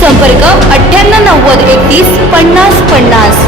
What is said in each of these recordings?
संपर्क अठ्ठ्याण्णव नव्वद एकतीस पन्नास पन्नास.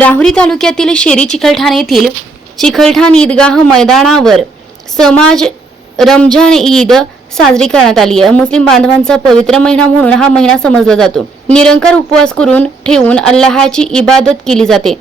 राहुरी तालुक्यातील शेरी चिकलठाण येथील चिखलठाण ईदगाह मैदानावर समाज रमजान ईद साजरी करण्यात आली आहे. मुस्लिम बांधवांचा पवित्र महिना म्हणून हा महिना समजला जातो. निरंकार उपवास करून ठेवून अल्लाहाची इबादत केली जाते.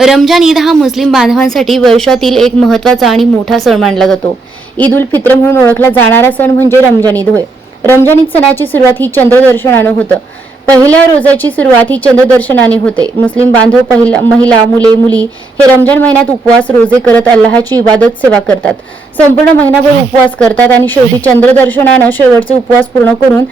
रमजान ईद हा मुस्लिम बांधवांसाठी वर्षातील एक महत्त्वाचा आणि मोठा सण मानला जातो. ईद उल फित्र म्हणून ओळखला जाणारा सण म्हणजे रमजान ईद होय. रमजान ईद सणाची सुरुवात ही चंद्रदर्शनानं होतं. पहिल्या रोजाची सुरुवात ही चंद्रदर्शनाने होते. मुस्लिम बांधव पहिला महिला मुले मुली हे रमजान महिन्यात उपवास रोजे करत अल्लाहाची इबादत सेवा करतात. संपूर्ण महिनाभर उपवास करतात आणि शेवटी चंद्रदर्शनानं शेवटचे उपवास पूर्ण करून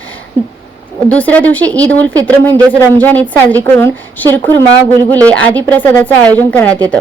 दुसऱ्या दिवशी ईद उल फित्र म्हणजेच रमजान ईद साजरी करून शिरखुर्मा गुलगुले आदी प्रसादाचं आयोजन करण्यात येतं.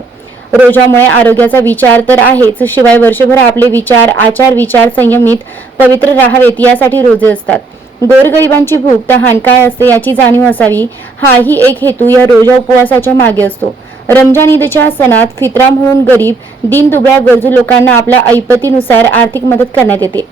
रोजामुळे आरोग्याचा विचार तर आहेच शिवाय वर्षभर आपले विचार आचार विचार संयमित पवित्र राहावेत यासाठी रोजे असतात. गोरगरिबांची भूक तहान काय असते याची जाणीव असावी हाही एक हेतू या रोजा उपवासाच्या मागे असतो. रमजान ईदच्या सणात फित्रा म्हणून गरीब दीनदुबळ्या गरजू लोकांना आपल्या ऐपतीनुसार आर्थिक मदत करण्यात येते.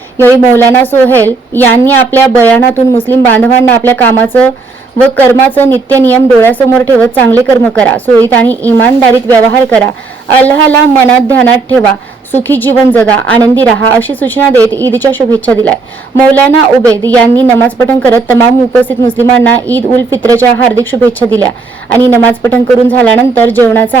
यावेळी मौलाना सोहेल यांनी आपल्या बयानातून मुस्लिम बांधवांना आपल्या कामाचं व कर्माचं नित्य नियम डोळ्यासमोर ठेवत चांगले कर्म करा. सोयीत आणि इमानदारीत व्यवहार करा. अल्हाला मनात ध्यानात ठेवा. सुखी जीवन जगा आनंदी राहा अशी सूचना देत ईदच्या शुभेच्छा दिल्या मौलाना उबेद यांनी नमाज पठण करत तमाम उपस्थित मुस्लिमांना ईद उल फित्रच्या हार्दिक शुभेच्छा दिल्या आणि नमाज पठण करून झाल्यानंतर जेवणाचा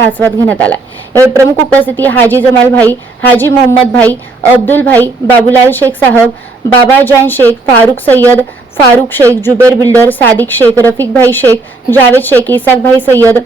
आस्वाद घेण्यात आला. यावेळी प्रमुख उपस्थिती हाजी जमाल भाई हाजी मोहम्मद भाई अब्दुल भाई बाबूलाल शेख साहब बाबा जान शेख फारुख सय्यद फारुख शेख जुबेर बिल्डर सादिक शेख रफिक भाई शेख जावेद शेख इसाक भाई सय्यद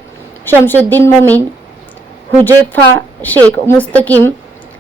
शमशुद्दीन मोमीन हुजेफा शेख मुस्तकीम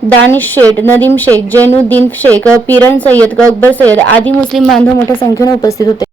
दानिश शेख नदीम शेख जैनुद्दीन शेख पिरन सय्यद अकबर सय्यद आदी मुस्लिम बांधव मोठ्या संख्येने उपस्थित होते.